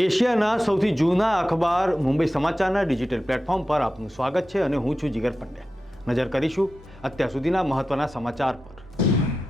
એશિયાના સૌથી જૂના અખબાર મુંબઈ સમાચારના ડિજિટલ પ્લેટફોર્મ પર આપનું સ્વાગત છે અને હું છું જીગર પંડ્યા. નજર કરીશું અત્યાર સુધીના મહત્વના સમાચાર પર.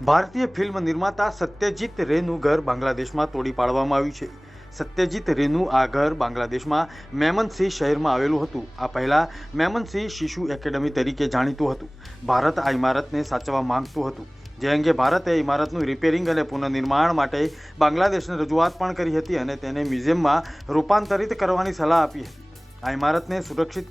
ભારતીય ફિલ્મ નિર્માતા સત્યજીત રેનું ઘર બાંગ્લાદેશમાં તોડી પાડવામાં આવ્યું છે. સત્યજીત રેનું આ ઘર બાંગ્લાદેશમાં મેમનસિંહ શહેરમાં આવેલું હતું. આ પહેલાં મેમનસિંહ શિશુ એકેડમી તરીકે જાણીતું હતું. ભારત આ ઇમારતને સાચવવા માંગતું હતું. જે અંગે ભારતે ઇમારતનું રિપેરિંગ અને પુનઃનિર્માણ માટે બાંગ્લાદેશને રજૂઆત પણ કરી હતી અને તેને મ્યુઝિયમમાં રૂપાંતરિત કરવાની સલાહ આપી હતી. આ ઇમારતને સુરક્ષિત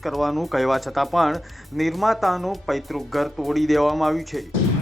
કરવાનું કહેવા છતાં પણ નિર્માતાનું પૈતૃક ઘર તોડી દેવામાં આવ્યું છે.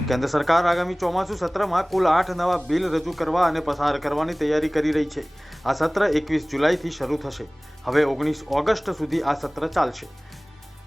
કેન્દ્ર સરકાર આગામી ચોમાસુ સત્રમાં કુલ આઠ નવા બિલ રજૂ કરવા અને પસાર કરવાની તૈયારી કરી રહી છે. આ સત્ર એકવીસ જુલાઈથી શરૂ થશે. હવે ઓગણીસ ઓગસ્ટ સુધી આ સત્ર ચાલશે.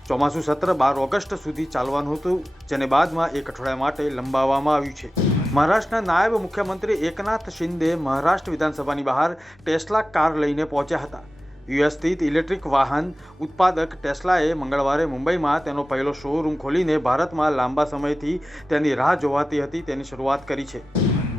ચોમાસુ સત્ર બાર ઓગસ્ટ સુધી ચાલવાનું હતું, જેને બાદમાં એક અઠવાડિયા માટે લંબાવવામાં આવ્યું છે. મહારાષ્ટ્રના નાયબ મુખ્યમંત્રી એકનાથ શિંદે મહારાષ્ટ્ર વિધાનસભાની બહાર ટેસ્લા કાર લઈને પહોંચ્યા હતા. યુએસ સ્થિત ઇલેક્ટ્રિક વાહન ઉત્પાદક ટેસ્લાએ મંગળવારે મુંબઈમાં તેનો પહેલો શોરૂમ ખોલીને ભારતમાં લાંબા સમયથી તેની રાહ જોવાતી હતી, તેની શરૂઆત કરી છે.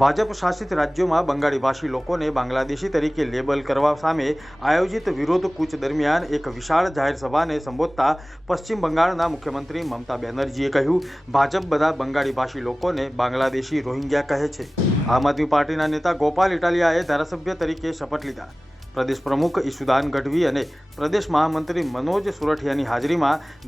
ભાજપ શાસિત રાજ્યોમાં બંગાળી ભાષી લોકોને બાંગ્લાદેશી તરીકે લેબલ કરવા સામે આયોજિત વિરોધ કૂચ દરમિયાન એક વિશાળ જાહેર સભાને સંબોધતા પશ્ચિમ બંગાળના મુખ્યમંત્રી મમતા બેનર્જીએ કહ્યું, ભાજપ બધા બંગાળી ભાષી લોકોને બાંગ્લાદેશી રોહિંગ્યા કહે છે. આમ આદમી પાર્ટીના નેતા ગોપાલ ઇટાલિયાએ ધારાસભ્ય તરીકે શપથ લીધા. પ્રદેશ પ્રમુખ ઈસુદાન ગઢવી અને પ્રદેશ મહામંત્રી મનોજ સુરઠિયાની હાજરીમાં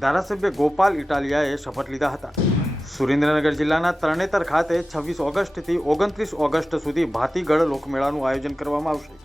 ધારાસભ્ય ગોપાલ ઇટાલિયાએ શપથ લીધા હતા. સુરેન્દ્રનગર જિલ્લાના તરણેતર ખાતે છવ્વીસ ઓગસ્ટથી ઓગણત્રીસ ઓગસ્ટ સુધી ભાતીગઢ લોકમેળાનું આયોજન કરવામાં આવશે.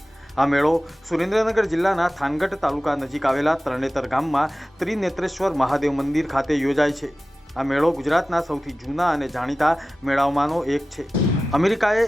આ મેળો સુરેન્દ્રનગર જિલ્લાના થાનગઢ તાલુકા નજીક આવેલા તરણેતર ગામમાં ત્રિનેત્રેશ્વર મહાદેવ મંદિર ખાતે યોજાય છે. આ મેળો ગુજરાતના સૌથી જૂના અને જાણીતા મેળાઓમાંનો એક છે. અમેરિકાએ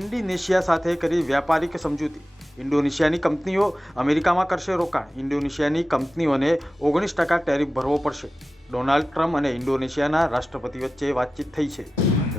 ઇન્ડોનેશિયા સાથે કરી વ્યાપારિક સમજૂતી. ઇન્ડોનેશિયાની કંપનીઓ અમેરિકામાં કરશે રોકાણ. ઇન્ડોનેશિયાની કંપનીઓને ઓગણીસ ટકા ટેરિફ ભરવો પડશે. ડોનાલ્ડ ટ્રમ્પ અને ઇન્ડોનેશિયાના રાષ્ટ્રપતિ વચ્ચે વાતચીત થઈ છે.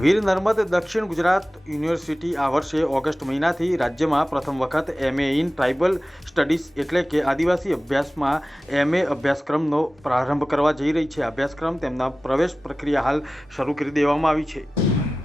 વીર નર્મદ દક્ષિણ ગુજરાત યુનિવર્સિટી આ વર્ષે ઓગસ્ટ મહિનાથી રાજ્યમાં પ્રથમ વખત એમએ ઇન ટ્રાઇબલ સ્ટડીઝ એટલે કે આદિવાસી અભ્યાસમાં એમએ અભ્યાસક્રમનો પ્રારંભ કરવા જઈ રહી છે. અભ્યાસક્રમ તેમના પ્રવેશ પ્રક્રિયા હાલ શરૂ કરી દેવામાં આવી છે.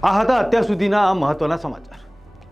આ હતા અત્યાર સુધીના આ મહત્વના સમાચાર.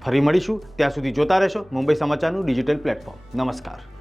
ફરી મળીશું. ત્યાં સુધી જોતા રહેશો મુંબઈ સમાચારનું ડિજિટલ પ્લેટફોર્મ. નમસ્કાર.